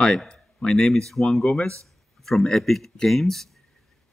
Hi, my name is Juan Gomez from Epic Games.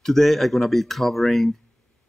Today I'm going to be covering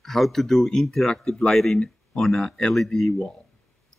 how to do interactive lighting on a LED wall.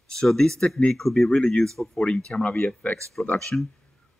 So this technique could be really useful for in-camera VFX production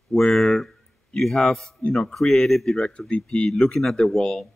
where you have, you know, creative director DP looking at the wall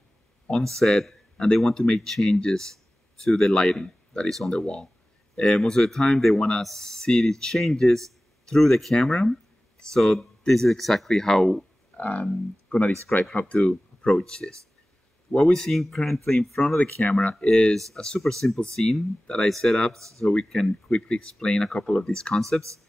on set and they want to make changes to the lighting that is on the wall. Uh, most of the time they want to see these changes through the camera. So this is exactly how um, I'm going to describe how to approach this. What we're seeing currently in front of the camera is a super simple scene that I set up so we can quickly explain a couple of these concepts.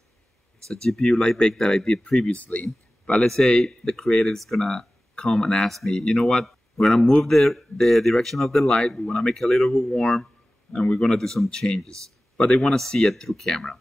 It's a GPU light bake that I did previously. But let's say the creative is going to come and ask me, you know what? We're going to move the, the direction of the light. We want to make it a little bit warm and we're going to do some changes. But they want to see it through camera.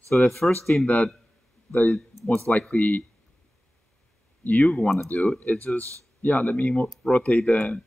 So the first thing that they most likely you want to do is just, yeah, let me rotate the,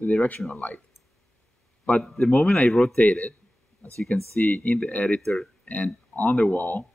the directional light. But the moment I rotate it, as you can see in the editor and on the wall,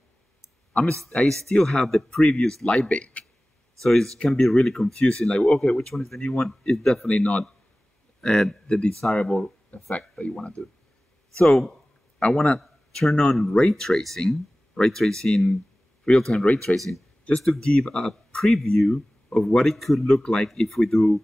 I'm, I still have the previous light bake. So it can be really confusing. Like, okay, which one is the new one? It's definitely not uh, the desirable effect that you want to do. So I want to turn on ray tracing, ray tracing, real-time ray tracing, just to give a preview of what it could look like if we do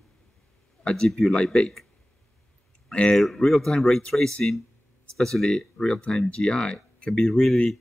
a GPU light bake. Uh, real-time ray tracing, especially real-time GI, can be really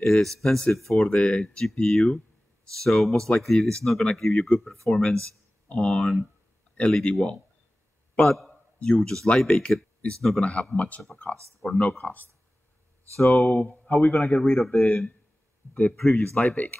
expensive for the GPU. So most likely it's not going to give you good performance on LED wall. But you just light bake it, it's not going to have much of a cost or no cost. So how are we going to get rid of the, the previous light bake?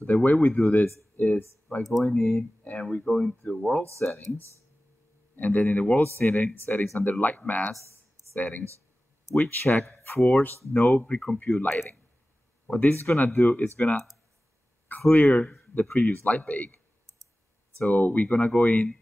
So the way we do this is by going in and we go into world settings. And then in the world setting, settings under Lightmass settings, we check force no pre-compute lighting. What this is gonna do is gonna clear the previous light bake. So we're gonna go in,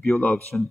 build option,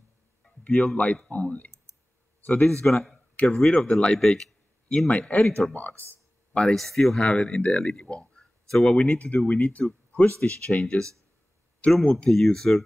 build light only. So this is gonna get rid of the light bake in my editor box, but I still have it in the LED wall. So what we need to do, we need to push these changes through multi-user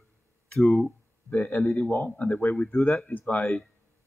to the LED wall. And the way we do that is by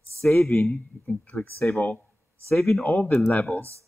saving, you can click save all, saving all the levels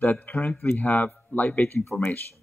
that currently have light bake information.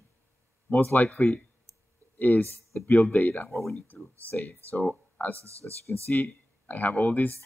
Most likely is the build data, what we need to save. So as, as you can see, I have all these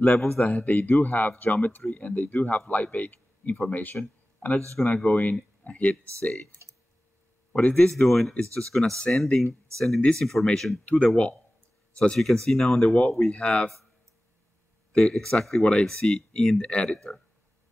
levels that they do have geometry and they do have light bake information. And I'm just gonna go in and hit save. What it is doing is just going to sending sending this information to the wall. So as you can see now on the wall, we have the, exactly what I see in the editor.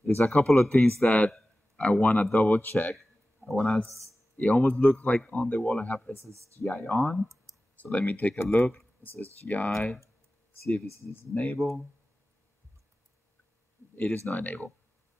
There's a couple of things that I want to double check. I want to, it almost looks like on the wall I have SSGI on. So let me take a look. SSGI, see if this is enabled. It is not enabled.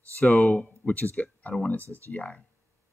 So, which is good. I don't want SSGI. I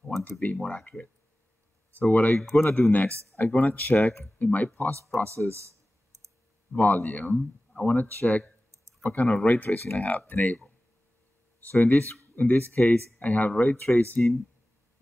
want to be more accurate. So what I'm gonna do next, I'm gonna check in my post-process volume, I wanna check what kind of ray tracing I have enabled. So in this, in this case, I have ray tracing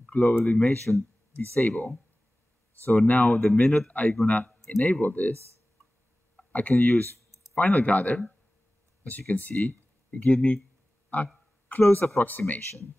global illumination disabled. So now the minute I'm gonna enable this, I can use final gather, as you can see, it gives me a close approximation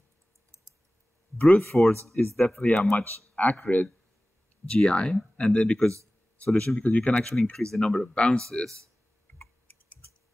brute force is definitely a much accurate GI, and then because solution because you can actually increase the number of bounces,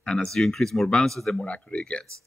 and as you increase more bounces, the more accurate it gets.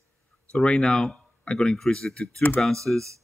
So right now, I'm going to increase it to two bounces.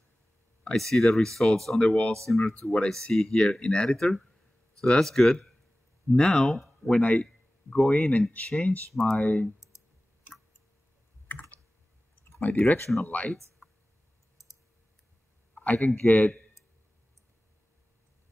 I see the results on the wall similar to what I see here in editor, so that's good. Now, when I go in and change my my directional light, I can get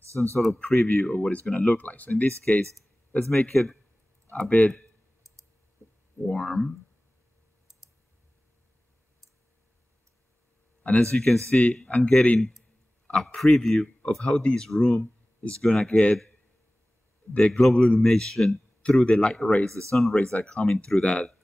some sort of preview of what it's going to look like. So in this case, let's make it a bit warm. And as you can see, I'm getting a preview of how this room is going to get the global illumination through the light rays, the sun rays that are coming through that,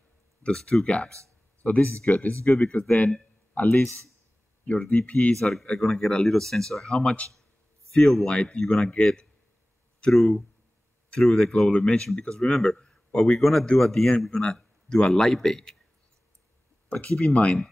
those two gaps. So this is good. This is good because then at least your DPs are, are going to get a little sense of how much field light you're going to get through through the global illumination. Because remember, what we're gonna do at the end, we're gonna do a light bake. But keep in mind,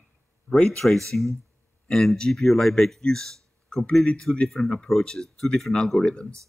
ray tracing and GPU light bake use completely two different approaches, two different algorithms.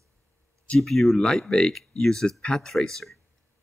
GPU light bake uses path tracer.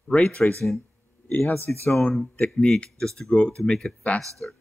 Ray tracing, it has its own technique just to go to make it faster.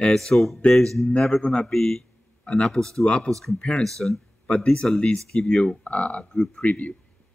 Uh, so there's never gonna be an apples to apples comparison, but this at least give you a good preview.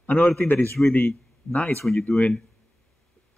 Another thing that is really nice when you're doing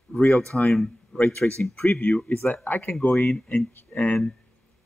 real time ray tracing preview is that I can go in and and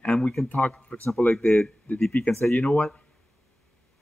and we can talk, for example, like the, the DP can say, you know what?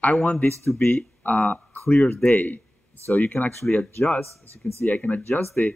I want this to be a clear day. So you can actually adjust, as you can see, I can adjust the,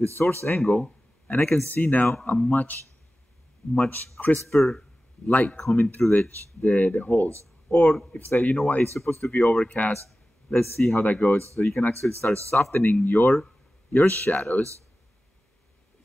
the source angle and I can see now a much, much crisper light coming through the, the, the holes. Or if say, you know what, it's supposed to be overcast, let's see how that goes. So you can actually start softening your, your shadows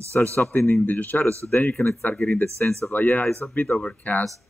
start softening the shadows. So then you can start getting the sense of like, yeah, it's a bit overcast,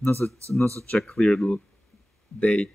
not such, not such a clear day.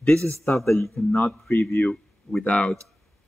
This is stuff that you cannot preview without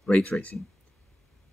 ray tracing.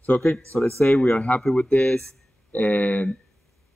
So okay, so let's say we are happy with this, and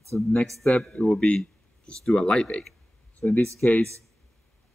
so next step it will be just do a light bake. So in this case,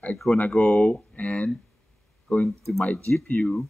I'm gonna go and go into my GPU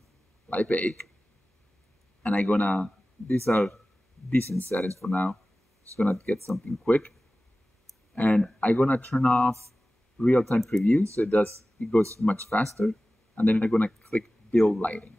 light bake, and I'm gonna these are decent settings for now. Just gonna get something quick. And I'm gonna turn off real-time preview so it does it goes much faster. And then I'm gonna click build lighting.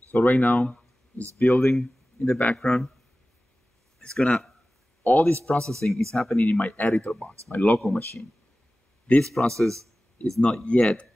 So right now it's building in the background. It's gonna all this processing is happening in my editor box, my local machine. This process is not yet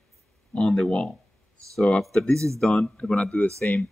on the wall. So after this is done, I'm gonna do the same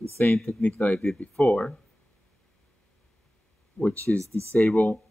the same technique that I did before, which is disable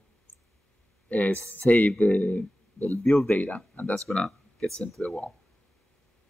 uh, save the, the build data, and that's gonna get sent to the wall.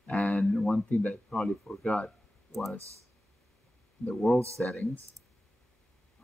And one thing that I probably forgot was the world settings.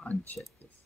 Uncheck this.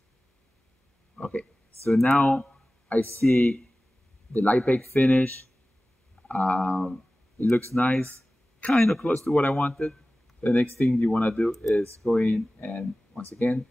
Okay, so now I see the light bake finish. Um, it looks nice, kind of close to what I wanted. The next thing you want to do is go in and once again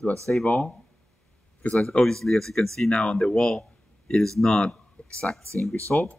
do a save all because obviously as you can see now on the wall it is not exact same result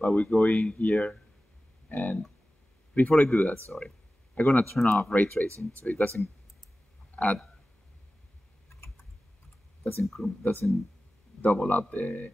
but we go in here and before I do that sorry I'm gonna turn off ray tracing so it doesn't add doesn't doesn't double up the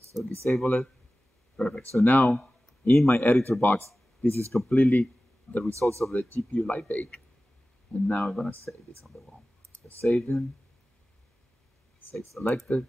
so disable it perfect so now in my editor box this is completely the results of the GPU light bake. And now I'm gonna save this on the wall. So save them, say selected.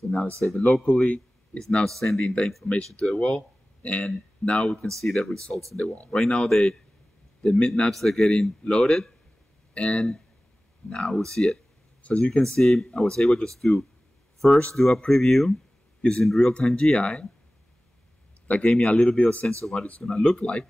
So now it's saved locally. It's now sending the information to the wall. And now we can see the results in the wall. Right now the, the mip maps are getting loaded and now we see it. So as you can see, I was able just to first do a preview using real-time GI that gave me a little bit of sense of what it's going to look like.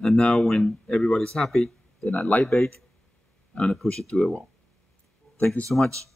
And now when everybody's happy, then I light bake, and to push it to the wall. Thank you so much.